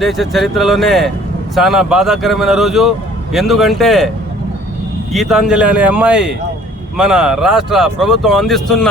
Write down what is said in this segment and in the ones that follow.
దేశ చరిత్రలోనే చాలా బాధాకరమైన రోజు. ఎందుకంటే గీతాంజలి అనే అమ్మాయి మన రాష్ట్ర ప్రభుత్వం అందిస్తున్న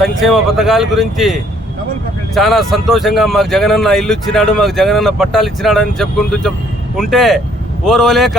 సంక్షేమ పథకాల గురించి చాలా సంతోషంగా మాకు జగనన్న ఇల్లు ఇచ్చినాడు మాకు జగనన్న పట్టాలు ఇచ్చినాడు అని చెప్పుకుంటూ చెప్ ఉంటే ఓర్వలేక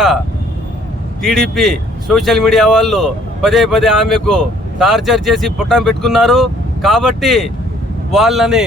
టీడీపీ సోషల్ మీడియా వాళ్ళు పదే పదే ఆమెకు టార్చర్ చేసి పుట్టం పెట్టుకున్నారు. కాబట్టి వాళ్ళని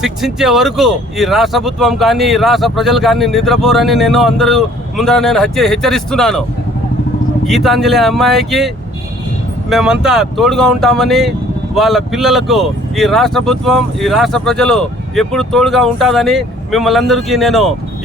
శిక్షించే వరకు ఈ రాష్ట్ర ప్రభుత్వం కానీ ఈ రాష్ట్ర ప్రజలు కానీ నిద్రపోరని నేను అందరూ ముందర నేను హెచ్చరిస్తున్నాను. గీతాంజలి అమ్మాయికి మేమంతా తోడుగా ఉంటామని వాళ్ళ పిల్లలకు ఈ రాష్ట్ర ప్రభుత్వం ఈ రాష్ట్ర ప్రజలు ఎప్పుడు తోడుగా ఉంటుందని మిమ్మల్ని అందరికీ నేను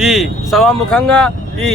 ఈ సభాముఖంగా ఈ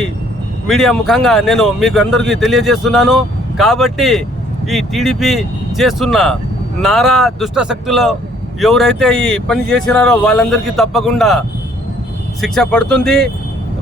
మీడియా ముఖంగా నేను మీకు అందరికీ తెలియజేస్తున్నాను. కాబట్టి ఈ టీడీపీ చేస్తున్న నారా దుష్ట శక్తులు ఎవరైతే ఈ పని చేసినారో వాళ్ళందరికీ తప్పకుండా శిక్ష పడుతుంది.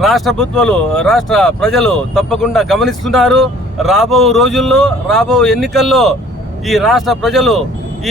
రాష్ట్ర ప్రభుత్వాలు రాష్ట్ర ప్రజలు తప్పకుండా గమనిస్తున్నారు. రాబో రోజుల్లో రాబో ఎన్నికల్లో ఈ రాష్ట్ర ప్రజలు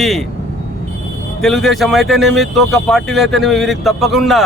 ఈ తెలుగుదేశం అయితేనేమి తోక పార్టీలు అయితేనేమి వీరికి తప్పకుండా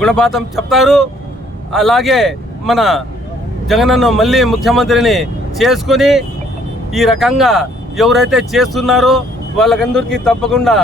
గుణపాతం చెప్తారు. అలాగే మన జగనన్ను మళ్ళీ ముఖ్యమంత్రిని చేసుకుని ఈ రకంగా ఎవరైతే చేస్తున్నారో వాళ్ళకందరికీ తప్పకుండా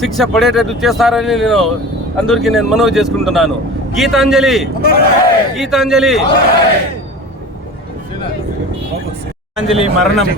శిక్ష పడేటట్టు చేస్తారని నేను అందరికీ నేను మనవి చేసుకుంటున్నాను. గీతాంజలి! గీతాంజలి! గీతాంజలి మరణం.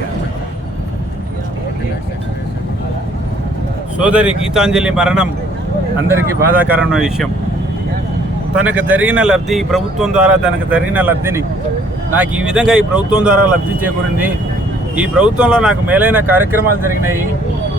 సోదరి గీతాంజలి మరణం అందరికీ బాధాకరమైన విషయం. తనకు జరిగిన లబ్ధి ఈ ప్రభుత్వం ద్వారా తనకు జరిగిన లబ్ధిని నాకు ఈ విధంగా ఈ ప్రభుత్వం ద్వారా లబ్ధి చేకూరింది. ఈ ప్రభుత్వంలో నాకు మేలైన కార్యక్రమాలు జరిగినాయి.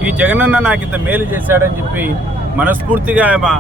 ఈ జగనన్న నాకు ఇంత మేలు చేశాడని చెప్పి మనస్ఫూర్తిగా ఆమె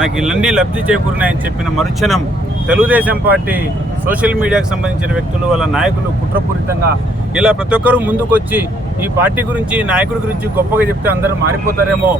నాకు ఇళ్ళన్నీ లబ్ధి చేకూరినాయని చెప్పిన మరుక్షణం తెలుగుదేశం పార్టీ సోషల్ మీడియాకు సంబంధించిన వ్యక్తులు వాళ్ళ నాయకులు కుట్రపూరితంగా ఇలా ప్రతి ఒక్కరూ ముందుకొచ్చి ఈ పార్టీ గురించి నాయకుడి గురించి గొప్పగా చెప్తే అందరూ మారిపోతారేమో.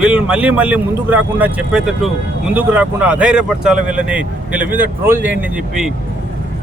వీళ్ళు మళ్ళీ మళ్ళీ ముందుకు రాకుండా చెప్పేటట్టు ముందుకు రాకుండా అధైర్యపరచాలి వీళ్ళని. వీళ్ళ మీద ట్రోల్ చేయండి అని చెప్పి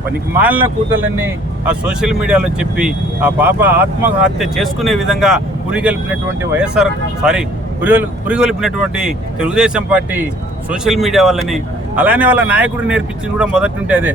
పనికి మాలిన కూతలన్నీ ఆ సోషల్ మీడియాలో చెప్పి ఆ పాప ఆత్మహత్య చేసుకునే విధంగా పురిగొల్పినటువంటి వైఎస్ఆర్ సారీ పురిగొల్ పురిగొల్పినటువంటి తెలుగుదేశం పార్టీ సోషల్ మీడియా వాళ్ళని అలానే వాళ్ళ నాయకుడు నేర్పించింది కూడా మొదటి నుండి అదే.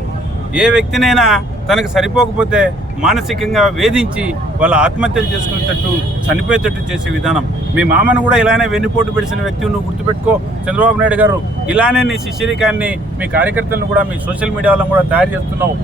ఏ వ్యక్తినైనా తనకు సరిపోకపోతే మానసికంగా వేధించి వాళ్ళ ఆత్మహత్యలు చేసుకునేటట్టు చనిపోయేటట్టు చేసే విధానం. మీ మామను కూడా ఇలానే వెన్నుపోటు పెడిసిన వ్యక్తి నువ్వు గుర్తుపెట్టుకో చంద్రబాబు నాయుడు గారు. ఇలానే నీ శిష్యరికాన్ని మీ కార్యకర్తలను కూడా మీ సోషల్ మీడియాలో కూడా తయారు చేస్తున్నావు.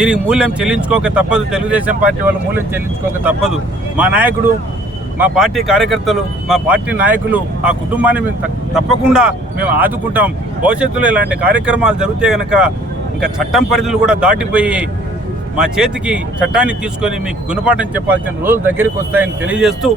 దీనికి మూల్యం చెల్లించుకోక తప్పదు. తెలుగుదేశం పార్టీ వాళ్ళు మూల్యం చెల్లించుకోక తప్పదు. మా నాయకుడు మా పార్టీ కార్యకర్తలు మా పార్టీ నాయకులు ఆ కుటుంబాన్ని మేము తప్పకుండా మేము ఆదుకుంటాం. భవిష్యత్తులో ఇలాంటి కార్యక్రమాలు జరిగితే గనక ఇంకా చట్టం పరిధులు కూడా దాటిపోయి మా చేతికి చట్టాన్ని తీసుకొని మీకు గుణపాఠం చెప్పాల్సిన రోజులు దగ్గరికి వస్తాయని తెలియజేస్తూ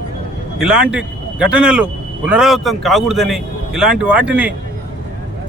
ఇలాంటి ఘటనలు పునరావృతం కాకూడదని ఇలాంటి వాటిని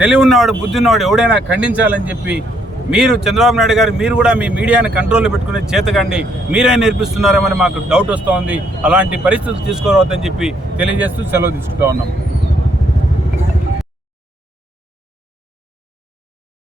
తెలివి ఉన్నవాడు బుద్ధి ఉన్నవాడు ఎవడైనా ఖండించాలని చెప్పి మీరు చంద్రబాబు నాయుడు గారు మీరు కూడా మీ మీడియాని కంట్రోల్లో పెట్టుకునే చేతకండి. మీరే నేర్పిస్తున్నారేమని మాకు డౌట్ వస్తూ ఉంది అలాంటి పరిస్థితులు తీసుకోవద్దని చెప్పి తెలియజేస్తూ సెలవు తీసుకుంటా ఉన్నాం.